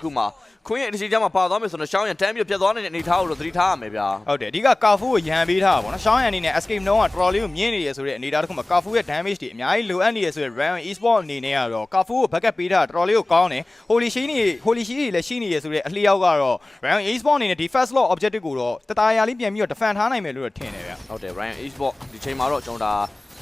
တစ်ခုမှာခွင်းရဲ့အဒီချမ်းမှာပါသွားမယ်ဆိုတော့ရှောင်းရန်တန်းပြီးပြတ်သွားနေတဲ့အနေထားကိုတော့သတိထားရမယ်ဗျာဟုတ်တယ်အဓိကကာဖူကိုရန်ပေးထားတာပေါ့နော်ရှောင်းရန်အနေနဲ့ escape နှုံးကတော်တော်လေးကိုမြင့်နေရဆိုတဲ့အနေအထားတစ်ခုမှာကာဖူရဲ့ damage တွေအများကြီးလိုအပ်နေရဆိုတဲ့ Ryan Esport အနေနဲ့ကတော့ကာဖူကို backup ပေးထားတာတော်တော်လေးကိုကောင်းတယ် Holy Shield နေ Holy Shield တွေလည်းရှိနေရဆိုတဲ့အလျောက်ကတော့ Ryan Esport အနေနဲ့ဒီ first law objective ကိုတော့တသားရာလေးပြန်ပြီးတော့ defend ထားနိုင်မယ်လို့တော့ထင်တယ်ဗျဟုတ်တယ် Ryan Esport ဒီချိန်မှာတော့ကျွန်တော်ဒါ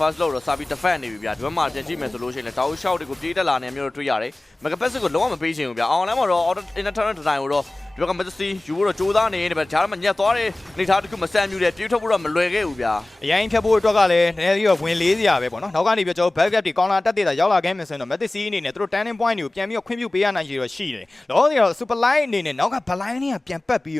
first load တော့စာပြီး defend နေပြီဗျာဒီဘက်မှာပြန်ကြည့်မယ်ဆိုလို့ရှိရင်လည်းတောက်ရှောက်တွေကိုပြေးတက်လာနေမျိုးတွေ့ရတယ် mega pass ကိုလုံးဝမပေးချင်ဘူးဗျာအောင်လမ်းမှာတော့ auto internal design ကိုတော့ ဒီဘက်က Majesty ယူဖို့တော့ကြိုးစားနေတယ်ဗျာဂျားမှာညက်သွားတဲ့နေသားတစ်ခုမဆန်မြူတယ်ပြေးထွက်ဖို့တော့မလွယ်ခဲ့ဘူးဗျာအရင်ဖြတ်ဖို့အတွက်ကလည်းနည်းနည်းလေးတော့ဝင်လေးစရာပဲပေါ့နော်နောက်ကနေပြီးတော့ကျွန်တော် backup တွေ counter တက်တဲ့တာရောက်လာခဲ့မယ်ဆိုရင်တော့ Matic C အနေနဲ့သူတို့ turning point တွေကိုပြန်ပြီးတော့ခွင့်ပြုပေးရနိုင်ရတော့ရှိတယ်လောဆယ်တော့ super line အနေနဲ့နောက်က blind နဲ့ပြန်ပတ်ပြီး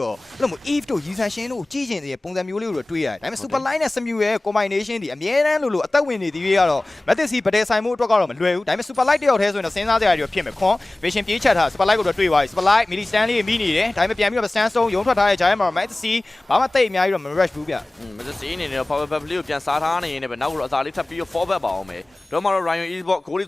တော့အဲ့လိုမျိုး eve တို့ user shin တို့ကြီးကျင်တဲ့ပုံစံမျိုးလေးကိုတော့တွေ့ရတယ်ဒါပေမဲ့ super line နဲ့ smu ရဲ့ combination ဒီအမြဲတမ်းလို့လို့အသက်ဝင်နေသေးရတော့ Matic C ပဒယ်ဆိုင်မှုအတွက်ကတော့မလွယ်ဘူးဒါပေမဲ့ super light တယောက်တည်းဆိုရင်တော့စဉ်းစားစရာတွေဖြစ်မယ်ခွန် vision ပြေးချက်ထား super light ကိုတော့တွေ့သွားပြီ super light milli stand လေးမိနေတယ်ဒါပေမဲ့ပြန်ပြီးတော့ stand stone ရုံထွက်ထားတဲ့ဂျိုင်းမှာ Matic C ဘာမှတိတ်အများကြီးတော့မ rush ဘူးဗျอืม Majesty အနေနဲ့တော့ power back လေးကိုပြန်စားထားနေရင်လည်းပဲနောက်ကတော့အသာလေးထပ်ပြီးတော့ fall back ပါအောင်မယ်တော့မှတော့ Ryan Esport goal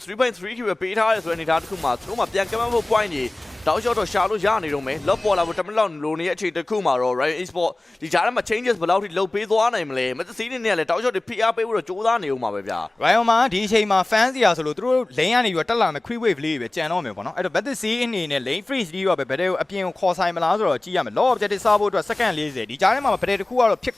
3.3 kill ပဲပေးထားရဲဆိုတဲ့အနေထားတစ်ခုမှာသူတို့မှပြန်ကမ်းဖို့ point ကြီး တောက်လျှောက်တော့ရှာလို့ရနေတော့မယ်လော့ပေါ်လာဖို့တမလောက်လိုနေတဲ့အချိန်တစ်ခုမှာတော့ Ryan Esport ဒီကြားထဲမှာ changes ဘယ်လောက်ထိလုပ်ပေးသွားနိုင်မလဲ Majesty အနေနဲ့လည်းတောက်လျှောက်တွေ PR ပေးဖို့တော့ကြိုးစားနေဦးမှာပဲဗျာ Ryan မှာဒီအချိန်မှာ fans ရာဆိုလို့သူတို့ lane ကနေပြီးတော့တက်လာမယ် quick wave လေးတွေပဲကြံတော့မယ်ပေါ့နော်အဲ့တော့ Battle C အနေနဲ့ lane freeze လေးတော့ပဲ battle ကိုအပြင်ကိုခေါ်ဆိုင်မလားဆိုတော့ကြည့်ရမယ် law objective စားဖို့အတွက် second 40ဒီကြားထဲမှာ battle တစ်ခုကတော့ဖြစ်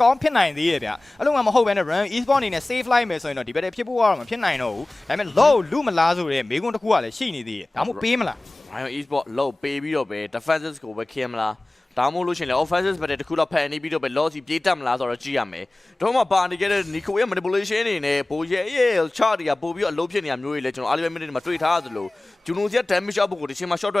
ကောင်းဖြစ်နိုင်သေးတယ်ဗျအဲ့လိုမှမဟုတ်ဘဲနဲ့ Ryan esport အနေနဲ့ save လိုက်မယ်ဆိုရင်တော့ဒီ battle ဖြစ်ဖို့ကတော့မဖြစ်နိုင်တော့ဘူးဒါပေမဲ့ law လူမလားဆိုတဲ့မေကွန်းတစ်ခုကလည်းရှိနေသေးတယ်ဒါမှမဟုတ်ပေးမလား Ryan Esport လောက်ပေးပြီးတော့ပဲ defenses ကိုပဲခင်းမလား ဒါမှမဟုတ်လို့ရှိရင်လည်း offensive battle တစ်ခုလောက်ဖန်နေပြီးတော့ပဲ loss ပြေးတက်မလားဆိုတော့ကြည့်ရမယ်တော့မှပါနေခဲ့တဲ့ Nico ရဲ့ manipulation အနေနဲ့ဘိုးရဲ့ရဲ့ chart တွေကပို့ပြီးတော့အလုပ်ဖြစ်နေတာမျိုးတွေလည်းကျွန်တော် early minute မှာတွေ့ထားသလို Juno စီက damage အပုတ်ကိုဒီချိန်မှာ short ထွ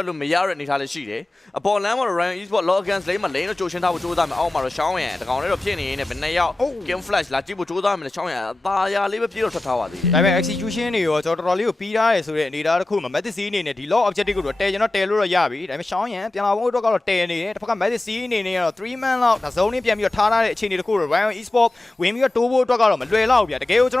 က်လို့မရတဲ့အနေအထားလည်းရှိတယ်အပေါ်လမ်းမှာတော့ Ryan Esport low against lane မှာ lane တော့ကြိုရှင်းထားဖို့ကြိုးစားမယ်အောက်မှာတော့ရှောင်းရန်တကောင်လေးတော့ဖြစ်နေရင်လည်းဘယ်နှစ်ယောက် game flash လာကြည့်ဖို့ကြိုးစားမယ်ရှောင်းရန်အသာရလေးပဲပြေးတော့ထွက်ထားပါသေးတယ်ဒါပေမဲ့ execution တွေရောကျွန်တော်တော်တော်လေးကိုပြီးထားတယ်ဆိုတဲ့အနေအထားတစ်ခုမှာ Matic C အနေနဲ့ဒီ law objective ကိုတော့တဲကျွန်တော်တဲလို့တော့ရပြီဒါပေမဲ့ရှောင်းရန်ပြန်လာဖို့အတွက်ကတော့တဲနေတယ်တစ်ဖက်က Matic C အနေနဲ့ကတော့3 man လောက်ဒါဇုံးလေးပြန်ပြီးတော့ထားထားတဲ့အခြေအနေတစ်ခုတော့ Ryan Esport ဝင်ပြီးတော့တိုးဖို့အတွက်ကတော့မလွယ်တော့ဘူးဗျတကယ်ကိုကျွန်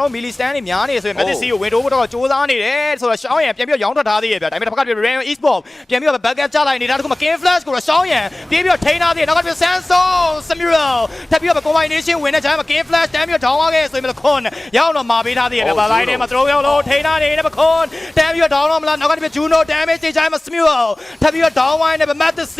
တော် milli stand တွေများနေဆိုရင် Matic C ကိုဝင်တိုးဖို့တော့စူးစမ်းနေတယ်ဆိုတော့ရှောင်းရန်ပြန်ပြီးတော့ရောင်းထွက်ထားသေးရဲ့ဗျဒါပေမဲ့တစ်ဖက်က Ryan Esport ပြန်ပြီးတော့ backup ချလိုက်နေတာတစ်ခုမှာ King Flash ကိုတော့ရှောင်းရန်ပြေးပြီးတော့ထိန်းထားသေးတယ်နောက်ကပြန် Samsung Samuel ထပ်ပြီးတော့ combination ဝင်တဲ့ဂျိုင်းမှာ King Flash တန်းပြီးတော့ down သွားခဲ့ဆိုရင်မလို့ခွန်ရောက်တော့မာပေးထားသေးရဲ့ဗျဘာလိုက်ထဲမှာ throw ရောက်လို့ထိန်းထားနေတယ်မခွန်တန်းပြီးတော့ down တော့မလားနောက်ကပြန် Juno damage တွေဂျိုင်းမှာ Samuel ထပ်ပြီးတော့ down ဝိုင်းနေပဲ Matt C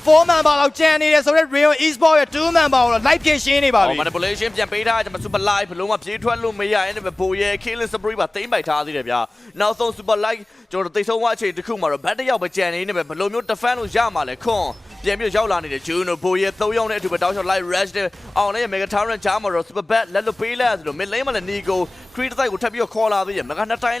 4 man ပါလောက်ကျန်နေတယ်ဆိုတော့ Real Esport ရဲ့2 man ပါတော့ live ပြင်ရှင်းနေပါပြီ manipulation ပြန်ပေးထားကျွန်မ super light ဘလုံးမပြေးထွက်လို့မရရင်လည်းဘိုးရဲ့ killing spree ပါတိမ့်ပိုက်ထားသေးတယ်ဗျာနောက်ဆုံး super light ကျွန်တော်တိတ်ဆုံးဝအချိန်တစ်ခုမှာတော့ bat တစ်ယောက်ပဲကြံနေနေပဲဘလုံးမျိုး defend လို့ရမှာလဲခွန်ပြန်ပြီးရောက်လာနေတဲ့ Juno ဘိုးရဲ့၃ယောက်နဲ့အတူပဲတောက်ချောက် light rush တဲ့အောင်လည်း mega tyrant ချားမှာတော့ super bat လက်လို့ပေးလိုက်ဆိုတော့ mid lane မှာလည်း Nico create တိုက်ကိုထပ်ပြီးတော့ခေါ်လာသေးတယ် mega နှစ်တိုင်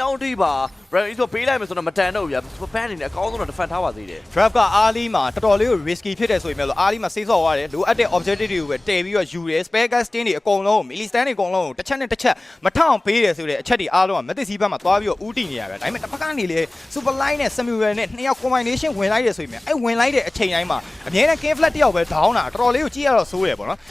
လုံးအထိပါ Ryan East ပေးလိုက်မယ်ဆိုတော့မတန်တော့ဘူးဗျာ super bat အနေနဲ့အကောင်းဆုံးတော့ defend ထားပါသေးတယ် draft ကအားလီမှာတော်တော်လေးကို risky ဖြစ်တယ်ဆိုရင်လည်းအားလီမှာစိတ်ဆော့ရတယ်လိုအပ်တဲ့ objective တွေကိုပဲတည်ပြီးတော့ယူတယ် spare gas stain တွေအကုန်လုံး milli stand တွေအကုန်လုံးကိုတစ်ချက်နဲ့တစ်ချက်မထောင်ပေးတယ်ဆိုတဲ့အချက်တွေအားလုံးကမသိစီဘက်မှာသွားပြီးတော့ဥတီနေရပဲဒါပေမဲ့တစ်ဖက်ကနေလေ super line နဲ့ samuel နဲ့နှစ်ယောက် combination ဝင်လိုက်တယ်ဆိုရင်အဲဝင်လိုက်တဲ့အချိန်တိုင်းမှာအများနဲ့ king flat တယောက်ပဲ down တာတော်တော်လေးကိုကြည့်ရတော့ဆိုးတယ်ပေါ့နော်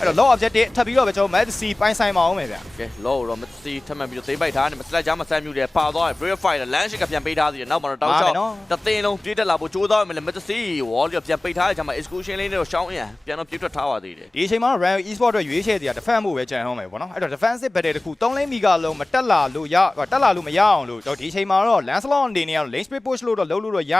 အဲ့တော့ low objective ထပ်ပြီးတော့ပဲကျွန်တော် match c ပိုင်းဆိုင်မအောင်မယ်ဗျကဲလောတော့မစီထပ်မှန်ပြီးတော့သိမ့်ပိုက်ထားတယ်မစလက်ကြားမှာဆမ်းမြူတယ်ပါသွားတယ် Brave Fighter Land Shake ကပြန်ပေးထားသေးတယ်နောက်မှာတော့တောက်ချောက်တသင်းလုံးပြေးတက်လာဖို့ကြိုးစားရမယ်လေမတစီဝေါ်လျပြန်ပိတ်ထားတဲ့ဂျာမှာ exclusion လေးနဲ့တော့ရှောင်းအင်ပြန်တော့ပြေးထွက်ထားပါသေးတယ်ဒီအချိန်မှာ Ryan Esport အတွက်ရွေးချယ်စရာ defense မှုပဲကြံအောင်မယ်ပေါ့နော်အဲ့တော့ defensive battle တစ်ခု3 lane မီကလုံးမတက်လာလို့ရတက်လာလို့မရအောင်လို့တော့ဒီအချိန်မှာတော့ Lancelot အနေနဲ့ကတော့ lane split push လို့တော့လုပ်လို့တော့ရ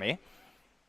မယ်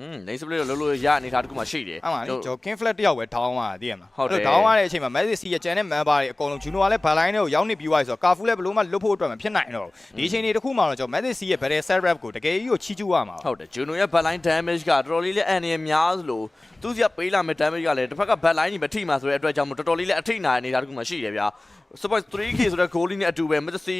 อืม lane split လို့လို့ရအနေထားတခုမှရှိတယ်အဲ့မှာလေကျွန်တော် King Flat တယောက်ပဲ down သွားတာသိရမလားဟုတ်တယ်အဲ့ down သွားတဲ့အချိန်မှာ Magic C ရဲ့ channel member တွေအကုန်လုံး Juno ကလည်း backline တွေကိုရောက်နေပြီးသွားပြီဆိုတော့ Carfu လည်းဘလို့မှလွတ်ဖို့အတွက်မဖြစ်နိုင်တော့ဘူးဒီအချိန်တွေတစ်ခုမှာတော့ကျွန်တော် Magic C ရဲ့ battle set rep ကိုတကယ်ကြီးကိုချီးကျူးရမှာဟုတ်တယ် Juno ရဲ့ backline damage ကတော်တော်လေးလည်းအန်ရများသလိုသူစီကပေးလာမဲ့ damage ကလည်းတစ်ဖက်က backline ကြီးမထိမှဆိုတဲ့အတွက်ကြောင့်တော်တော်လေးလည်းအထိနာအနေထားတခုမှရှိတယ်ဗျာ Super 3K ဆိုတဲ့ goal လေးနဲ့အတူပဲမတစီ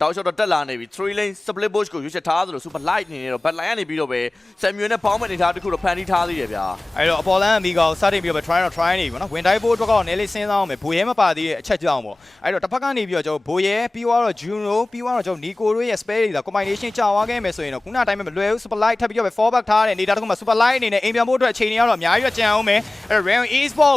တောက်ရှော့တော့တက်လာနေပြီ3 lane split bush ကိုရွေးချက်ထားသလို super light အနေနဲ့တော့ backline ကနေပြီးတော့ပဲ Samuel နဲ့ပေါင်းမဲ့အနေထားတခုတော့ဖန်တီးထားသေးတယ်ဗျာအဲ့တော့အပေါ်လန်အမီကောင်စတင်ပြီးတော့ try တော့ try နေပြီပေါ့နော်ဝင်တိုင်းဖို့အတွက်ကတော့နည်းလေးစဉ်းစားအောင်မယ်ဘိုရဲမပါသေးတဲ့အချက်ကြောင့်ပေါ့အဲ့တော့တစ်ဖက်ကနေပြီးတော့ကျွန်တော်ဘိုရဲပြီးသွားတော့ Juno ပြီးသွားတော့ကျွန်တော် Nico တို့ရဲ့ spare တွေဒါ combination ကြာသွားခဲ့မယ်ဆိုရင်တော့ခုနအတိုင်းပဲမလွယ်ဘူး super light ထပ်ပြီးတော့ပဲ fall back ထားတယ်နေတာတစ်ခုမှာ super light အနေနဲ့အိမ်ပြန်ဖို့အတွက်အချိန်တွေကတော့အများကြီးတော့ကြံအောင်မယ်အဲ့တော့ Rayon Esport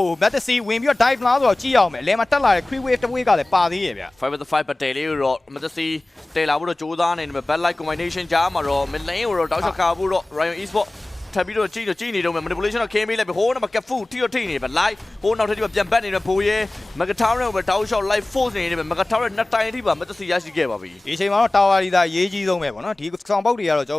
ကို Matasy ဝင်ပြီးတော့ dive လားဆိုတော့ကြည့်အောင်မယ်အလဲမှာတက်လာတဲ့ quick wave တစ်ဝေးကလည်းပါသေးရဲ့ဗျ5 with the 5 but တယ်လေးတော့မတစီတဲလာဖို့တော့ကြိုးစားနေတယ် back light combination ကြားမှာတော့ mid lane ကိုတော့တောက်ရှော့ကာဖို့တော့ Ryan Esport ထပ်ပြီးတော့ကြည့်တော့ကြည့်နေတော့ manipulation တော့ခင်းပေးလိုက်ပြီဟိုးတော့ကက်ဖူထိတော့ထိနေပဲ live ဟိုးနောက်ထပ်ဒီမှာပြန်ပတ်နေတယ်ဘိုးရဲမကထားတော့ပဲတောက်ရှော့ live force နေနေပဲမကထားတော့နှစ်တိုင်အထိပါမသက်စီရရှိခဲ့ပါပြီဒီအချိန်မှာတော့တာဝါရီသာအရေးကြီးဆုံးပဲပေါ့နော်ဒီဆောင်ပေါက်တွေကတော့ကျွန်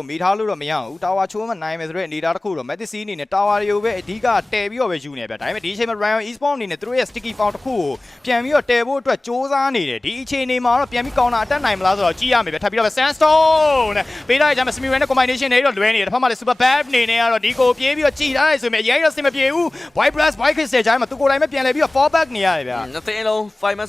တော်မေးထားလို့တော့မရဘူးတာဝါချိုးမနိုင်မယ်ဆိုတဲ့အနေအထားတစ်ခုတော့မက်သစ်စီအနေနဲ့တာဝါတွေကိုပဲအဓိကတည်ပြီးတော့ပဲယူနေပြဒါပေမဲ့ဒီအချိန်မှာ Ryan Esports အနေနဲ့သူတို့ရဲ့ sticky found တစ်ခုကိုပြန်ပြီးတော့တည်ဖို့အတွက်စ조사နေတယ်ဒီအချိန်နေမှာတော့ပြန်ပြီးကောင်တာအတက်နိုင်မလားဆိုတော့ကြည့်ရမယ်ဗျထပ်ပြီးတော့ Sandstone နဲ့ပေးလိုက်ကြမှာ Smiran နဲ့ combination တွေတော့လွဲနေတယ်တစ်ဖက်မှာလည်း Super Bad အနေနဲ့ကတော့ဒီကိုပြေးပြီးတော့ကြည်ထားတယ်ဆိုပေမဲ့အရင်ကစင်မပြေဘူး White Blast White Crystal ဂျိုင်းမှာသူကိုယ်တိုင်ပဲပြန်လဲပြီးတော့ fall back နေရတယ်ဗျာနှစ်သိန်းလုံး5 man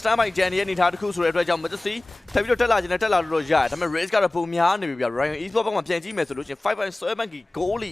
stand by ဂျန်ရဲ့အနေထားတစ်ခုဆိုတဲ့အတွက်ကြောင့်မသက်စီထပ်ပြီးတော့တက်လာခြင်းနဲ့တက်လာလို့တော့ရတယ်ဒါပေမဲ့ race ကတော့ပုံများနေပြီဗျ Ryan Esports ဘက်ကမှပြန်ကြည့်မယ်ဆိုလို့ချင်း5 by 7 key goal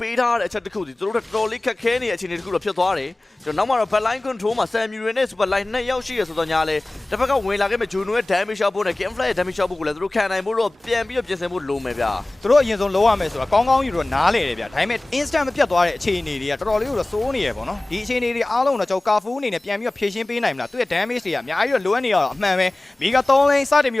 ပေးထားတဲ့အချက်တစ်ခုစီသူတို့တော်တော်လေးခက်ခဲနေတဲ့အခြေအနေတစ်ခုတော့ဖြစ်သွားတယ်ကျွန်တော်နောက်မှာတော့ back line control မှာ Sam Murin နဲ့ Super Line နှစ်ယောက်ရှိရဆိုတော့ညာလဲတစ်ဖက်ကဝင်လာခဲ့မဲ့ Juno ရဲ့ damage shot ပို့နဲ့ Game Fly ရဲ့ damage shot ပို့ကိုလည်းသူတို့ခံနိုင်ဖို့တော့ပြန်ပြီးတော့ပြင်ဆင်ဖို့လိုမယ်ဗျသူတို့အရင်ဆုံးလုံးရမယ်ဆိုတာကောင်းကောင်းယူတော့နားလေတယ်ဗျာဒါပေမဲ့ instant မပြတ်သွားတဲ့အခြေအနေတွေကတော်တော်လေးကိုတော့စိုးနေရပေါ့နော်ဒီအခြေအနေတွေအားလုံးတော့ကျွန်တော်ကာဖူးအနေနဲ့ပြန်ပြီးတော့ဖြည့်ရှင်းပေးနိုင်မလားသူရဲ့ damage တွေကအများကြီးတော့လိုအပ်နေရတော့အမှန်ပဲမီဂါ3 lane စတင်ပြီး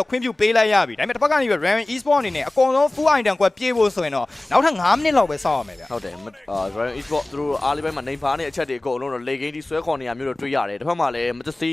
တော့ခွင့်ပြုပေးလိုက်ရပြီဒါပေမဲ့တစ်ဖက်ကနေပြီး Ryan Esports အနေနဲ့အကုန်လုံး full item ကွက်ပြေးဖို့ဆိုရင်တော့နောက်ထပ်9မိနစ်လောက်ပဲစောင့်ရမယ်ဗျာဟုတ်တယ်အာ Ryan Esports သူတို့အားလေးပိုင်းမှာနေဖားနေတဲ့အချက်တွေအကုန်လုံးတော့ late game ဒီဆွဲခေါ်နေရမျိုးတော့တွေ့ရတယ်တစ်ဖက်မှာလည်းမတစီ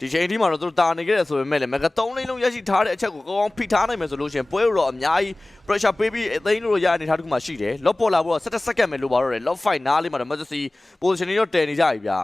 ဒီချိန်ဒီမှာတော့သူတို့တာနေခဲ့တယ်ဆိုပေမဲ့လည်းမက3လိမ့်လုံးရရှိထားတဲ့အချက်ကိုကောင်းကောင်းဖိထားနိုင်မယ်ဆိုလို့ရှိရင်ပွဲတော့အများကြီး pressure ပေးပြီးအသိန်းတို့ရအနေထားတစ်ခုမှရှိတယ် lock ပေါ်လာဖို့တော့17 second ပဲလိုပါတော့တယ် lock fight နားလေးမှာတော့မတစီ position တွေတော့တည်နေကြပြီဗျာ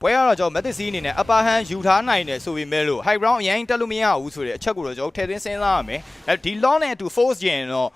ပွဲကတော့ကျွန်တော် Matic C အနေနဲ့ upper hand ယူထားနိုင်တယ်ဆိုပေမဲ့လို့ high ground အရင်တက်လို့မရဘူးဆိုတဲ့အချက်ကိုတော့ကျွန်တော်ထည့်သွင်းစဉ်းစားရမယ်အဲဒီ long နဲ့အတူ force ရင်တော့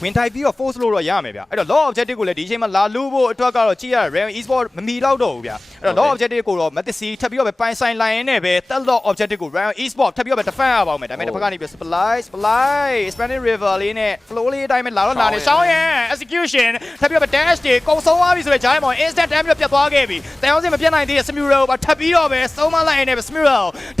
ဝင်တိုက်ပြီးတော့ force လို့တော့ရမယ်ဗျအဲ့တော့ law objective ကိုလည်းဒီအချိန်မှာလာလူဖို့အတွက်ကတော့ကြည့်ရ Real Esport မမီတော့တော့ဘူးဗျအဲ့တော့ law objective ကိုတော့ Matic C ထပ်ပြီးတော့ပဲပိုင်ဆိုင်လိုက်ရင်းနဲ့ပဲ that law objective ကို Real Esport ထပ်ပြီးတော့ပဲ defend ရပါဦးမယ်ဒါပေမဲ့တစ်ဖက်ကနေပြီး supply supply Spanish River လေးနဲ့ flow လေးအတိုင်းပဲလာတော့လာနေရှောင်းရန် execution ထပ်ပြီးတော့ပဲ dash တွေကုံဆုံးသွားပြီဆိုတဲ့ဂျိုင်းမောင် instant damage ပြတ်သွားခဲ့ပြီတန်အောင်စင်မပြတ်နိုင်သေးတဲ့ Smural ပါထပ်ပြီးတော့ပဲဆုံးမလိုက်ရင်းနဲ့ပဲ Smural ထ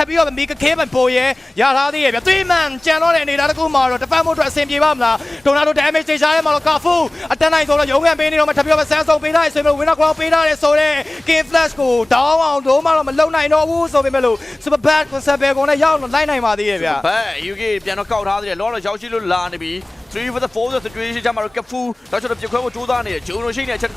ပ်ပြီးတော့ပဲ Mika Cave ပိုရဲရထားသေးရဲ့ဗျ3 man ကြံတော့တဲ့အနေသားတစ်ခုမှာတော့ defend ဖို့အတွက်အဆင်ပြေပါမလား Tornado damage တွေရှားရဲမှာတော့ Kafu အတန်းနိုင်ဆိုတော့ရုံးကန်ပေးနေတော့မှထပ်ပြီးတော့ပဲ Samsung ပေးထားရဆိုပြီးတော့ winner ground ပေးထားရဆိုတဲ့ King Flash ကို down အောင်တော့မှတော့မလုံနိုင်တော့ဘူးဆိုပေမဲ့လို့ Super Bad Concept ပဲကုန်နဲ့ရောက်တော့လိုက်နိုင်ပါသေးရဲ့ဗျဘက် UK ပြန်တော့ကောက်ထားသေးတယ်လောတော့ရောက်ရှိလို့လာနေပြီ3 for the 4 the situation ကြမှာတော့ကဖူတော့ကျွန်တော်ပြခွဲဖို့ကြိုးစားနေတယ်ဂျုံလိုရှိနေတဲ့အချက်တစ်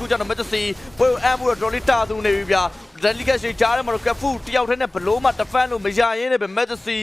ခုကြောင့်တော့မက်ဆီပွဲကိုအမ်ဖို့တော့တော်လေးတာသူနေပြီဗျာ delicate ရှိကြားထဲမှာတော့ကဖူတယောက်တည်းနဲ့ဘလို့မှ defend လို့မရရင်းနဲ့ပဲမက်ဆီ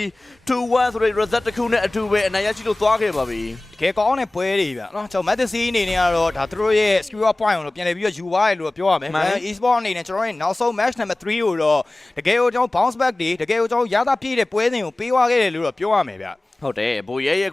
2-1ဆိုတဲ့ result တစ်ခုနဲ့အတူပဲအနိုင်ရရှိလို့သွားခဲ့ပါပြီတကယ်ကောင်းတဲ့ပွဲတွေဗျနော်ကျွန်တော် Matic C အနေနဲ့ကတော့ဒါသူတို့ရဲ့ skill up point ကိုတော့ပြန်လည်ပြီးတော့ယူသွားတယ်လို့ပြောရမယ်မှန်တယ် e-sport အနေနဲ့ကျွန်တော်ရဲ့နောက်ဆုံး match number 3ကိုတော့တကယ်ကိုကျွန်တော် bounce back တွေတကယ်ကိုကျွန်တော်ရတာပြည့်တဲ့ပွဲစဉ်ကိုပေးသွားခဲ့တယ်လို့တော့ပြောရမယ်ဗျဟုတ်တယ်ဘိုရဲရဲ့